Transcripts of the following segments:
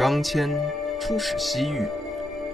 张骞出使西域，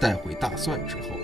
带回大蒜之后，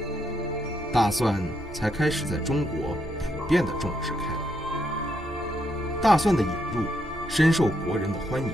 大蒜才开始在中国普遍的种植开来。大蒜的引入深受国人的欢迎，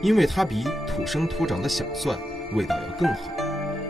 因为它比土生土长的小蒜味道要更好，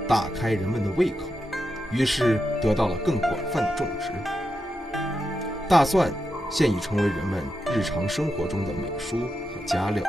大开人们的胃口，于是得到了更广泛的种植。大蒜现已成为人们日常生活中的美蔬和佳料，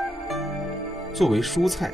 作为蔬菜。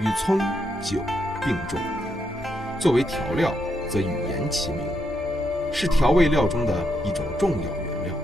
与葱、酒并重，作为调料则与盐齐名，是调味料中的一种重要原料。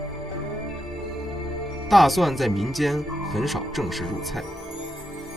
大蒜在民间很少正式入菜，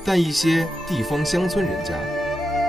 但一些地方乡村人家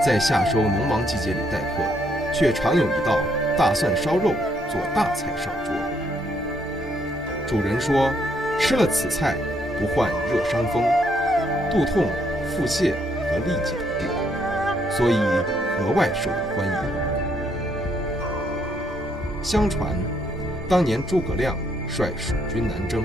在夏收农忙季节里待客，却常有一道大蒜烧肉做大菜上桌。主人说，吃了此菜不患热伤风、肚痛、腹泻。和痢疾等病，所以格外受到欢迎。相传，当年诸葛亮率蜀军南征，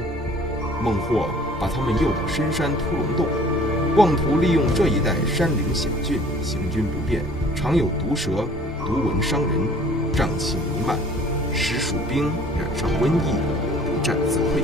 孟获把他们诱到深山屠龙洞，妄图利用这一带山岭险峻，行军不便，常有毒蛇、毒蚊伤人，瘴气弥漫，使蜀兵染上瘟疫，不战自溃。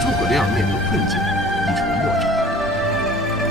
诸葛亮面临困境，一筹莫展。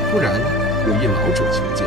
忽然。有一老者求见，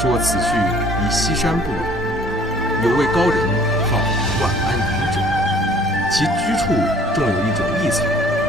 说此去离西山不远，有位高人号万安隐者，其居处种有一种异草，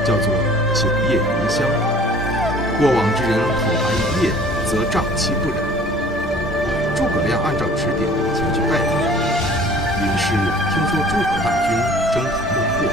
叫做九叶云香。过往之人口含一叶，则瘴气不染。诸葛亮按照指点前去拜访，云氏听说诸葛大军征讨孟获，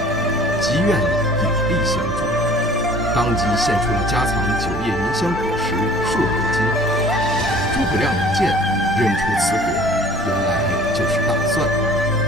极愿以隐蔽相助。当即献出了家藏九叶云香果实数百斤。诸葛亮一见，认出此果原来就是大蒜，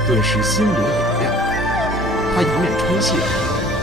顿时心明眼亮。他一面称谢，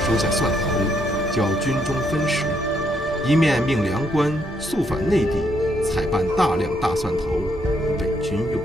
收下蒜头，交军中分食；一面命粮官速返内地，采办大量大蒜头以备军用。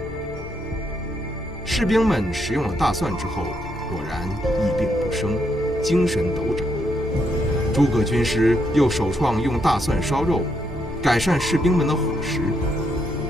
士兵们食用了大蒜之后，果然疫病不生，精神抖擞。诸葛军师又首创用大蒜烧肉，改善士兵们的伙食，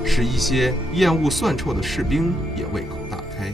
使一些厌恶蒜臭的士兵也胃口大开。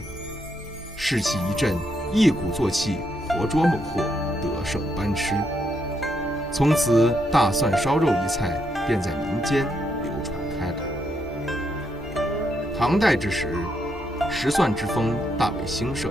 士气一振，一鼓作气，活捉孟获，得胜班师。从此，大蒜烧肉一菜便在民间流传开来。唐代之时，食蒜之风大为兴盛，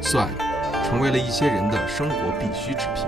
蒜成为了一些人的生活必需之品。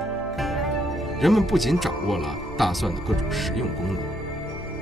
人们不仅掌握了大蒜的各种食用功能，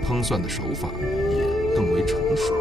烹蒜的手法也更为成熟。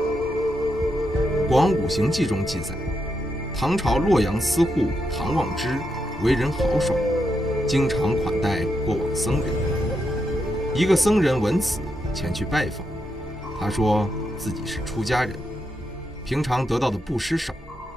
《广五行记》中记载，唐朝洛阳司户唐望之为人豪爽，经常款待过往僧人。一个僧人闻此前去拜访，他说自己是出家人，平常得到的布施少，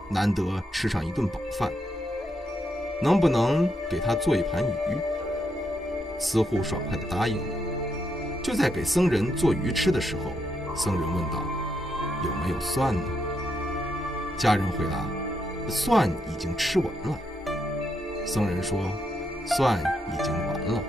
难得吃上一顿饱饭，能不能给他做一盘鱼？似乎爽快地答应了。就在给僧人做鱼吃的时候，僧人问道：“有没有蒜呢？”家人回答：“蒜已经吃完了。”僧人说：“蒜已经完了，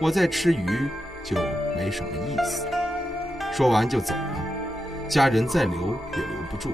我再吃鱼就没什么意思。”说完就走了。家人再留也留不住。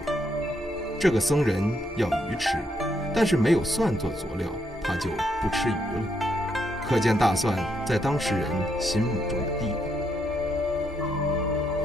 这个僧人要鱼吃，但是没有蒜做佐料，他就不吃鱼了。可见大蒜在当时人心目中的地位。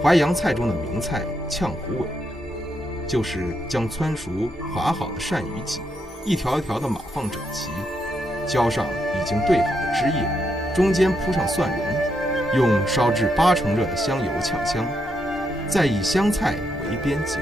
淮扬菜中的名菜炝虎尾，就是将汆熟划好的鳝鱼脊，一条一条的码放整齐，浇上已经兑好的汁液，中间铺上蒜蓉，用烧至八成热的香油炝香，再以香菜围边即可。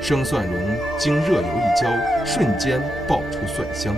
生蒜蓉经热油一浇，瞬间爆出蒜香。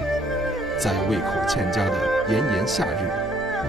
在胃口欠佳的炎炎夏日，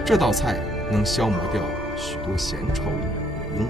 这道菜能消磨掉许多闲愁慵懒。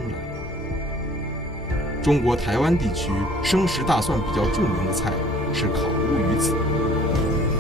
中国台湾地区生食大蒜比较著名的菜是烤乌鱼子。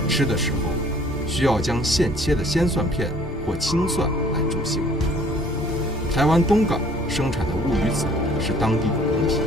吃的时候，需要将现切的鲜蒜片或青蒜来助兴。台湾东港生产的乌鱼子是当地的名品。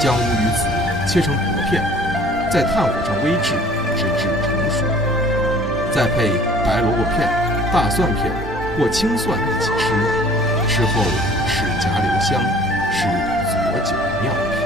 将乌鱼子切成薄片，在炭火上煨制，直至成熟，再配白萝卜片、大蒜片或青蒜一起吃，吃后齿颊留香，是佐酒的妙品。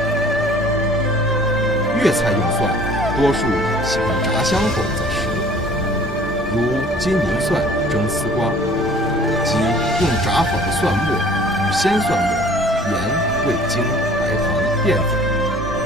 粤菜用蒜，多数喜欢炸香后再食用，如金银蒜蒸丝瓜，即用炸好的蒜末与鲜蒜末、盐、味精、白糖、淀粉。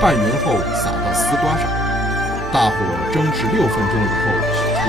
拌匀后撒到丝瓜上，大火蒸至六分钟以后取出，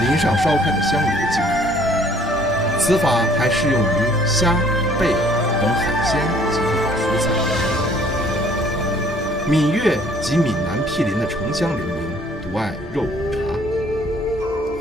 淋上烧开的香油即可。此法还适用于虾、贝等海鲜及蔬菜。闽粤及闽南毗邻的城乡人民独爱肉骨茶，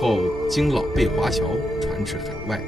后经老贝华侨传至海外，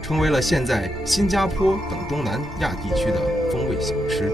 成为了现在新加坡等东南亚地区的风味小吃。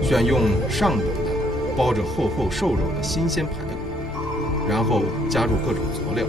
选用上等的包着厚厚瘦肉的新鲜排骨，然后加入各种佐料，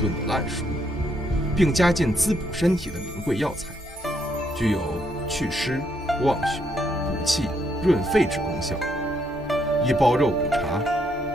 炖得烂熟，并加进滋补身体的名贵药材，具有祛湿、旺血、补气、润肺之功效。一包肉骨茶，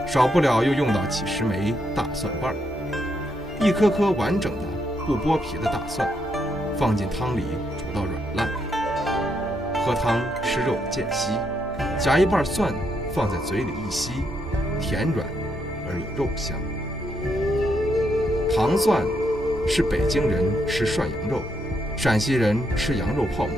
少不了又用到几十枚大蒜瓣儿，一颗颗完整的不剥皮的大蒜，放进汤里煮到软烂，喝汤吃肉的间隙。夹一半蒜放在嘴里一吸，甜软而有肉香。糖蒜是北京人吃涮羊肉，陕西人吃羊肉泡馍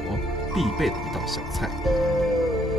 必备的一道小菜。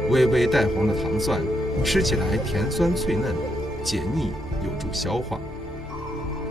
微微带黄的糖蒜，吃起来甜酸脆嫩，解腻有助消化。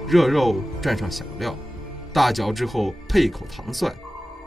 热肉蘸上小料，大嚼之后配一口糖蒜，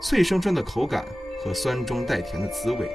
脆生生的口感和酸中带甜的滋味。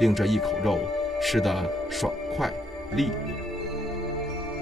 令这一口肉吃得爽快利落。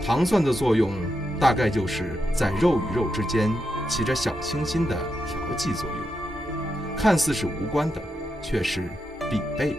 糖蒜的作用大概就是在肉与肉之间起着小清新的调剂作用，看似是无关的，却是必备的。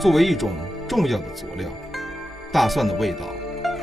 作为一种重要的佐料，大蒜的味道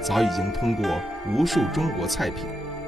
早已经通过无数中国菜品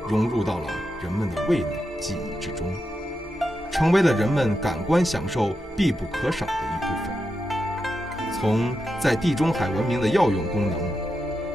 融入到了人们的味蕾记忆之中。成为了人们感官享受必不可少的一部分。从在地中海文明的药用功能，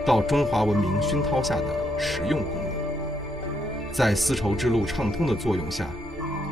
到中华文明熏陶下的实用功能，在丝绸之路畅通的作用下，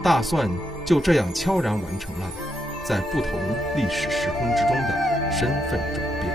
大蒜就这样悄然完成了在不同历史时空之中的身份转变。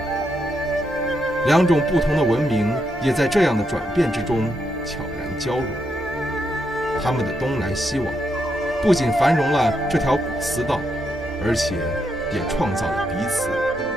两种不同的文明也在这样的转变之中悄然交融，他们的东来西往。不仅繁荣了这条古丝道，而且也创造了彼此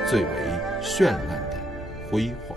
最为绚烂的辉煌。